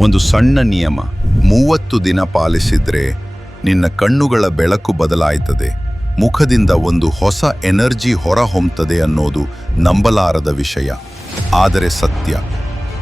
ಒಂದು ಸಣ್ಣ ನಿಯಮ. ಮೂವತ್ತು ದಿನ ಪಾಲಿಸಿದ್ರೆ ನಿನ್ನ ಕಣ್ಣುಗಳ ಬೆಳಕು ಬದಲಾಯ್ತದೆ. ಮುಖದಿಂದ ಒಂದು ಹೊಸ ಎನರ್ಜಿ ಹೊರಹೊಮ್ತದೆ ಅನ್ನೋದು ನಂಬಲಾರದ ವಿಷಯ. ಆದರೆ ಸತ್ಯ.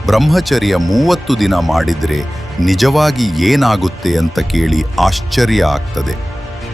ಬ್ರಹ್ಮಚರ್ಯ ಮೂವತ್ತು ದಿನ ಮಾಡಿದರೆ ನಿಜವಾಗಿ ಏನಾಗುತ್ತೆ ಅಂತ ಕೇಳಿ ಆಶ್ಚರ್ಯ ಆಗ್ತದೆ.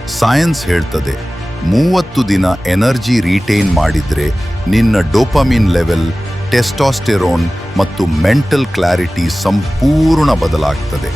ಸೈನ್ಸ್ ಹೇಳ್ತದೆ, ಮೂವತ್ತು ದಿನ ಎನರ್ಜಿ ರೀಟೈನ್ ಮಾಡಿದರೆ ನಿನ್ನ ಡೋಪಮಿನ್ ಲೆವೆಲ್ ಟೆಸ್ಟಾಸ್ಟೆರೋನ್ ಮತ್ತು ಮೆಂಟಲ್ ಕ್ಲಾರಿಟಿ ಸಂಪೂರ್ಣ ಬದಲಾಗ್ತದೆ.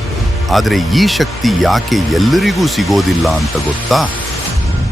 ಆದರೆ ಈ ಶಕ್ತಿ ಯಾಕೆ ಎಲ್ಲರಿಗೂ ಸಿಗೋದಿಲ್ಲ ಅಂತ ಗೊತ್ತಾ?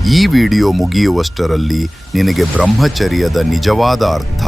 ಈ ವಿಡಿಯೋ ಮುಗಿಯುವಷ್ಟರಲ್ಲಿ ನಿನಗೆ ಬ್ರಹ್ಮಚರ್ಯದ ನಿಜವಾದ ಅರ್ಥ,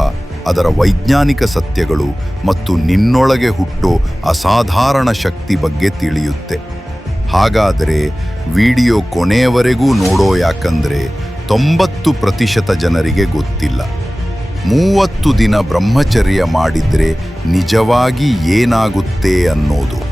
ಅದರ ವೈಜ್ಞಾನಿಕ ಸತ್ಯಗಳು ಮತ್ತು ನಿನ್ನೊಳಗೆ ಹುಟ್ಟೋ ಅಸಾಧಾರಣ ಶಕ್ತಿ ಬಗ್ಗೆ ತಿಳಿಯುತ್ತೆ. ಹಾಗಾದರೆ ವಿಡಿಯೋ ಕೊನೆಯವರೆಗೂ ನೋಡೋ ಯಾಕಂದ್ರೆ ತೊಂಬತ್ತು ಪ್ರತಿಶತ ಜನರಿಗೆ ಗೊತ್ತಿಲ್ಲ. ಮೂವತ್ತು ದಿನ ಬ್ರಹ್ಮಚರ್ಯ ಮಾಡಿದ್ರೆ ನಿಜವಾಗಿ ಏನಾಗುತ್ತೆ ಅನ್ನೋದು.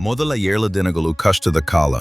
ಮೊದಲ ಏಳು ದಿನಗಳು ಕಷ್ಟದ ಕಾಲ.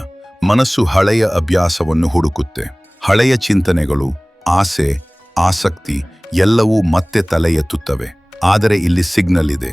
ಮನಸ್ಸು ಹಳೆಯ ಅಭ್ಯಾಸವನ್ನು ಹುಡುಕುತ್ತೆ. ಹಳೆಯ ಚಿಂತನೆಗಳು, ಆಸೆ, ಆಸಕ್ತಿ ಎಲ್ಲವೂ ಮತ್ತೆ ತಲೆ ಎತ್ತುತ್ತವೆ. ಆದರೆ ಇಲ್ಲಿ ಸಿಗ್ನಲ್ ಇದೆ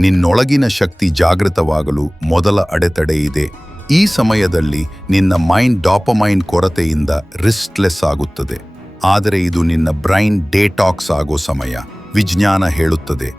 ನಿನ್ನೊಳಗಿನ ಶಕ್ತಿ ಜಾಗೃತವಾಗಲು ಮೊದಲ ಅಡೆತಡೆ ಇದೆ. ಈ ಸಮಯದಲ್ಲಿ ನಿನ್ನ ಮೈಂಡ್ ಡಾಪಮೈನ್ ಕೊರತೆಯಿಂದ ರಿಸ್ಟ್ಲೆಸ್ ಆಗುತ್ತದೆ. ಆದರೆ ಇದು ನಿನ್ನ ಬ್ರೈನ್ ಡೇಟಾಕ್ಸ್ ಆಗೋ ಸಮಯ. ವಿಜ್ಞಾನ ಹೇಳುತ್ತದೆ,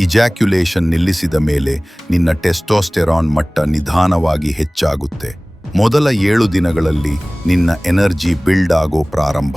ಇಜಾಕ್ಯುಲೇಷನ್ ನಿಲ್ಲಿಸಿದ ಮೇಲೆ ನಿನ್ನ ಟೆಸ್ಟೋಸ್ಟೆರಾನ್ ಮಟ್ಟ ನಿಧಾನವಾಗಿ ಹೆಚ್ಚಾಗುತ್ತೆ. ಮೊದಲ ಏಳು ದಿನಗಳಲ್ಲಿ ನಿನ್ನ ಎನರ್ಜಿ ಬಿಲ್ಡ್ ಆಗೋ ಪ್ರಾರಂಭ.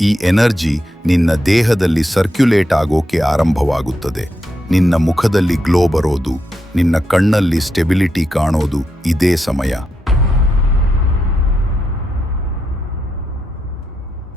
ಈ ಎನರ್ಜಿ ನಿನ್ನ ದೇಹದಲ್ಲಿ ಸರ್ಕ್ಯುಲೇಟ್ ಆಗೋಕೆ ಆರಂಭವಾಗುತ್ತದೆ. ನಿನ್ನ ಮುಖದಲ್ಲಿ ಗ್ಲೋ ಬರೋದು, ನಿನ್ನ ಕಣ್ಣಲ್ಲಿ ಸ್ಟೆಬಿಲಿಟಿ ಕಾಣೋದು ಇದೇ ಸಮಯ.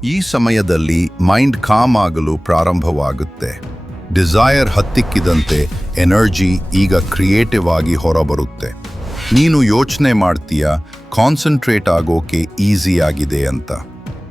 ಈ ಸಮಯದಲ್ಲಿ ಮೈಂಡ್ ಕಾಮ್ ಆಗಲು ಪ್ರಾರಂಭವಾಗುತ್ತೆ. ಡಿಸೈರ್ ಹತ್ತಿಕ್ಕಿದಂತೆ ಎನರ್ಜಿ ಈಗ ಕ್ರಿಯೇಟಿವ್ ಆಗಿ ಹೊರಬರುತ್ತೆ. ನೀನು ಯೋಚನೆ ಮಾಡ್ತೀಯ, ಕಾನ್ಸಂಟ್ರೇಟ್ ಆಗೋಕೆ ಈಸಿಯಾಗಿದೆ ಅಂತ.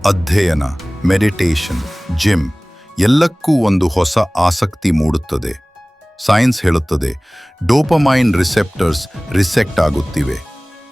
ಅಧ್ಯಯನ. ಮೆಡಿಟೇಷನ್, ಜಿಮ್ ಎಲ್ಲಕ್ಕೂ ಒಂದು ಹೊಸ ಆಸಕ್ತಿ ಮೂಡುತ್ತದೆ. ಸೈನ್ಸ್ ಹೇಳುತ್ತದೆ, ಡೋಪಮೈನ್ ರಿಸೆಪ್ಟರ್ಸ್ ರಿಸೆಕ್ಟ್ ಆಗುತ್ತಿವೆ.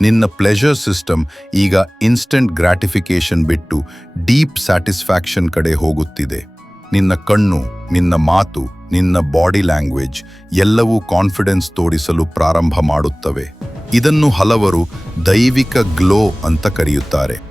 ನಿನ್ನ ಪ್ಲೆಷರ್ ಸಿಸ್ಟಮ್ ಈಗ ಇನ್ಸ್ಟೆಂಟ್ ಗ್ರ್ಯಾಟಿಫಿಕೇಷನ್ ಬಿಟ್ಟು ಡೀಪ್ ಸ್ಯಾಟಿಸ್ಫ್ಯಾಕ್ಷನ್ ಕಡೆ ಹೋಗುತ್ತಿದೆ. ನಿನ್ನ ಕಣ್ಣು, ನಿನ್ನ ಮಾತು, ನಿನ್ನ ಬಾಡಿ ಲ್ಯಾಂಗ್ವೇಜ್ ಎಲ್ಲವೂ ಕಾನ್ಫಿಡೆನ್ಸ್ ತೋರಿಸಲು ಪ್ರಾರಂಭ ಮಾಡುತ್ತವೆ. ಇದನ್ನು ಹಲವರು ದೈವಿಕ ಗ್ಲೋ ಅಂತ ಕರೆಯುತ್ತಾರೆ.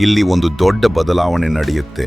ಇಲ್ಲಿ ಒಂದು ದೊಡ್ಡ ಬದಲಾವಣೆ ನಡೆಯುತ್ತೆ.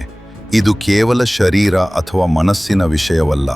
ಇದು ಕೇವಲ ಶರೀರ ಅಥವಾ ಮನಸ್ಸಿನ ವಿಷಯವಲ್ಲ,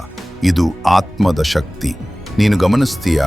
ಇದು ಆತ್ಮದ ಶಕ್ತಿ. ನೀನು ಗಮನಿಸ್ತೀಯ?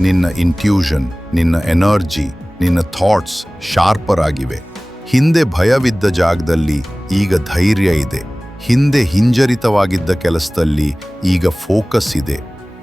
ನಿನ್ನ ಇಂಟ್ಯೂಷನ್ ನಿನ್ನ ಎನರ್ಜಿ ನಿನ್ನ ಥಾಟ್ಸ್ ಶಾರ್ಪರ್ ಆಗಿವೆ. ಹಿಂದೆ ಭಯವಿದ್ದ ಜಾಗದಲ್ಲಿ ಈಗ ಧೈರ್ಯ ಇದೆ. ಹಿಂದೆ ಹಿಂಜರಿತವಾಗಿದ್ದ ಕೆಲಸದಲ್ಲಿ ಈಗ ಫೋಕಸ್ ಇದೆ.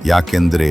ಯಾಕೆಂದರೆ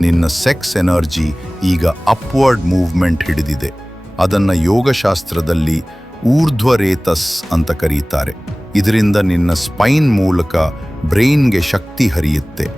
ನಿನ್ನ ಸೆಕ್ಸ್ ಎನರ್ಜಿ ಈಗ ಅಪ್ವರ್ಡ್ ಮೂವ್ಮೆಂಟ್ ಹಿಡಿದಿದೆ. ಅದನ್ನು ಯೋಗಶಾಸ್ತ್ರದಲ್ಲಿ ಊರ್ಧ್ವರೇತಸ್ ಅಂತ ಕರೀತಾರೆ. ಇದರಿಂದ ನಿನ್ನ ಸ್ಪೈನ್ ಮೂಲಕ ಬ್ರೈನ್ಗೆ ಶಕ್ತಿ ಹರಿಯುತ್ತೆ.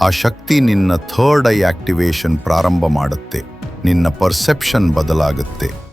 ಆ ಶಕ್ತಿ ನಿನ್ನ ಥರ್ಡ್ ಐ ಆಕ್ಟಿವೇಶನ್ ಪ್ರಾರಂಭ ಮಾಡುತ್ತೆ. ನಿನ್ನ ಪರ್ಸೆಪ್ಷನ್ ಬದಲಾಗುತ್ತೆ.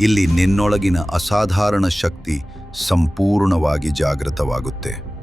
ಇಲ್ಲಿ ನಿನ್ನೊಳಗಿನ ಅಸಾಧಾರಣ ಶಕ್ತಿ ಸಂಪೂರ್ಣವಾಗಿ ಜಾಗೃತವಾಗುತ್ತೆ.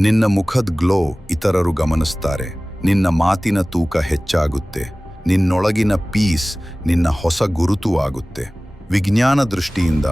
ನಿನ್ನ ಮುಖದ ಗ್ಲೋ ಇತರರು ಗಮನಿಸ್ತಾರೆ. ನಿನ್ನ ಮಾತಿನ ತೂಕ ಹೆಚ್ಚಾಗುತ್ತೆ. ನಿನ್ನೊಳಗಿನ ಪೀಸ್ ನಿನ್ನ ಹೊಸ ಗುರುತು ಆಗುತ್ತೆ ವಿಜ್ಞಾನ ದೃಷ್ಟಿಯಿಂದ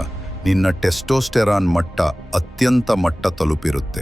ನಿನ್ನ ಟೆಸ್ಟೋಸ್ಟೆರಾನ್ ಮಟ್ಟ ಅತ್ಯಂತ ಮಟ್ಟ ತಲುಪಿರುತ್ತೆ.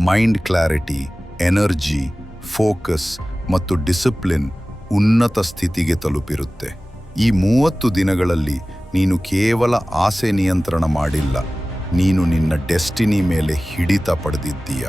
ಮೈಂಡ್ ಕ್ಲಾರಿಟಿ, ಎನರ್ಜಿ, ಫೋಕಸ್ ಮತ್ತು ಡಿಸಿಪ್ಲಿನ್ ಉನ್ನತ ಸ್ಥಿತಿಗೆ ತಲುಪಿರುತ್ತೆ. ಈ ಮೂವತ್ತು ದಿನಗಳಲ್ಲಿ ನೀನು ಕೇವಲ ಆಸೆ ನಿಯಂತ್ರಣ ಮಾಡಿಲ್ಲ. ನೀನು ನಿನ್ನ ಡೆಸ್ಟಿನಿ ಮೇಲೆ ಹಿಡಿತ ಪಡೆದಿದ್ದೀಯ.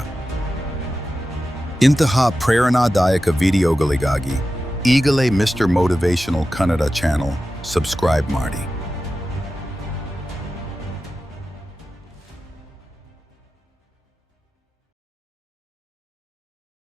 ಇಂತಹ ಪ್ರೇರಣಾದಾಯಕ ವಿಡಿಯೋಗಳಿಗಾಗಿ Eagle Mr. Motivational Kannada channel, subscribe Marty.